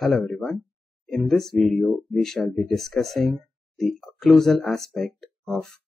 Hello everyone. In this video, we shall be discussing the occlusal aspect of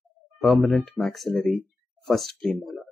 permanent maxillary first premolar.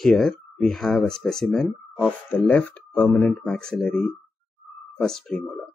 Here we have a specimen of the left permanent maxillary first premolar.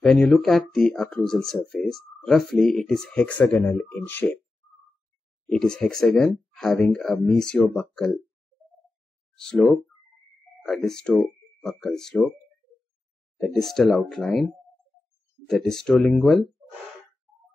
When you look at the occlusal surface, roughly it is hexagonal in shape. It is hexagon having a mesiobuccal slope, a distobuccal slope, the distal outline, the distolingual,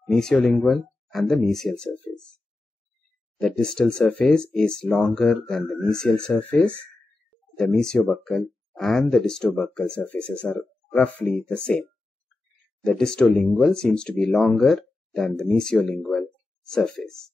mesiolingual, and the mesial surface. The distal surface is longer than the mesial surface. The mesiobuccal and the distobuccal surfaces are roughly the same. The distolingual seems to be longer than the mesiolingual surface.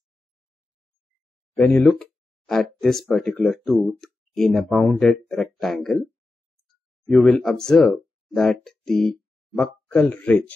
When you look at this particular tooth in a bounded rectangle, you will observe that the buccal ridge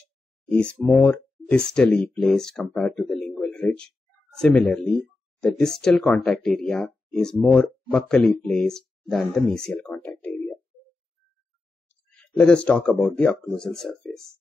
is more distally placed compared to the lingual ridge. Similarly, the distal contact area is more buccally placed than the mesial contact area. Let us talk about the occlusal surface.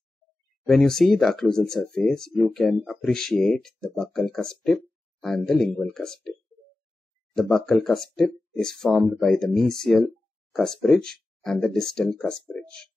When you see the occlusal surface, you can appreciate the buccal cusp tip and the lingual cusp tip. The buccal cusp tip is formed by the mesial cusp ridge and the distal cusp ridge.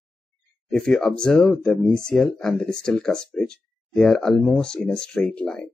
If you observe the mesial and the distal cusp ridge, they are almost in a straight line.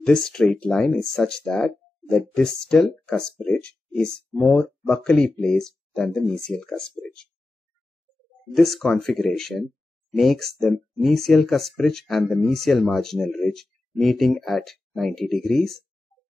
This straight line is such that the distal cusp ridge is more buccally placed than the mesial cusp ridge. This configuration makes the mesial cusp ridge and the mesial marginal ridge meeting at 90 degrees,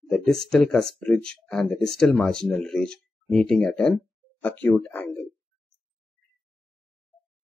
the distal cusp ridge and the distal marginal ridge meeting at an acute angle.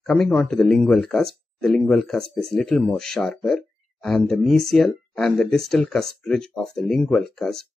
Coming on to the lingual cusp, the lingual cusp is a little more sharper and the mesial and the distal cusp ridge of the lingual cusp,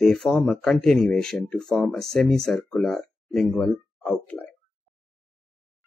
they form a continuation to form a semicircular lingual outline.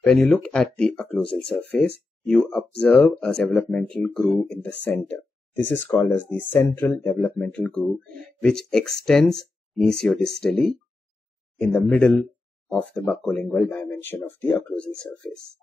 When you look at the occlusal surface, you observe a developmental groove in the center. This is called as the central developmental groove, which extends mesiodistally in the middle of the buccolingual dimension of the occlusal surface.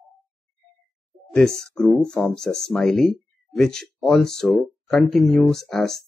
This groove forms a smiley, which also continues as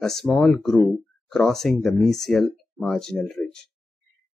a small groove crossing the mesial marginal ridge.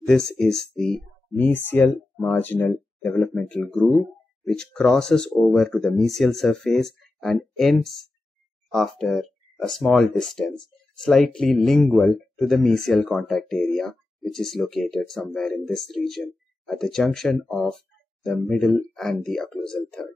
This is the mesial marginal developmental groove which crosses over to the mesial surface and ends after a small distance slightly lingual to the mesial contact area which is located somewhere in this region at the junction of the middle and the occlusal third.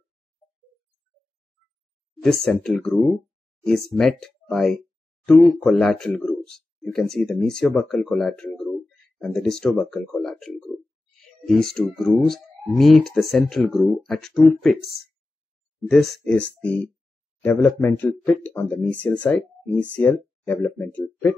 This central groove is met by two collateral grooves. You can see the mesiobuccal collateral groove and the distobuccal collateral groove. These two grooves meet the central groove at two pits. This is the developmental pit on the mesial side, mesial developmental pit,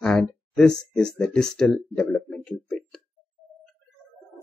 and this is the distal developmental pit.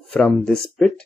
From this pit,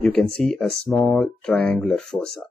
you can see a small triangular fossa.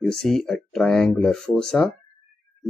You see a triangular fossa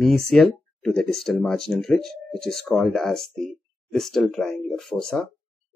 mesial to the distal marginal ridge, which is called as the distal triangular fossa.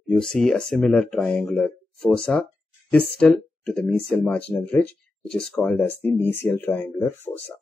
You see a similar triangular fossa distal to the mesial marginal ridge, which is called as the mesial triangular fossa.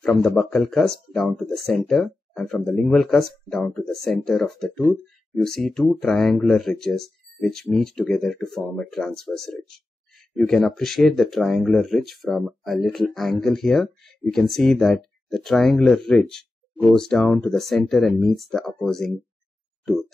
From the buccal cusp down to the center and from the lingual cusp down to the center of the tooth, you see two triangular ridges which meet together to form a transverse ridge. You can appreciate the triangular ridge from a little angle here. You can see that the triangular ridge goes down to the center and meets the opposing tooth.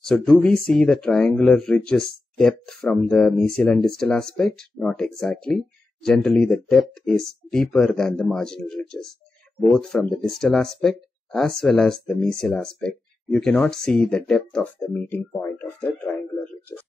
So do we see the triangular ridge's depth from the mesial and distal aspect? Not exactly. Generally, the depth is deeper than the marginal ridges. Both from the distal aspect as well as the mesial aspect, you cannot see the depth of the meeting point of the triangular ridges.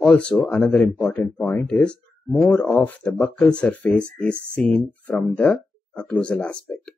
Also, another important point is more of the buccal surface is seen from the occlusal aspect.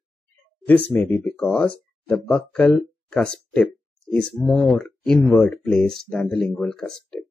This may be because the buccal cusp tip is more inward placed than the lingual cusp tip.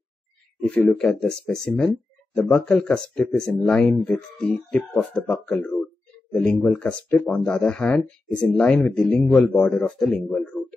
If you look at the specimen, the buccal cusp tip is in line with the tip of the buccal root. The lingual cusp on the other hand, is in line with the lingual border of the lingual root.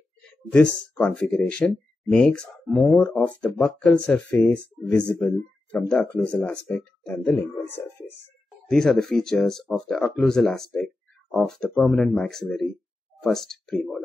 This configuration makes more of the buccal surface visible from the occlusal aspect than the lingual surface. These are the features of the occlusal aspect of the permanent maxillary first premolar.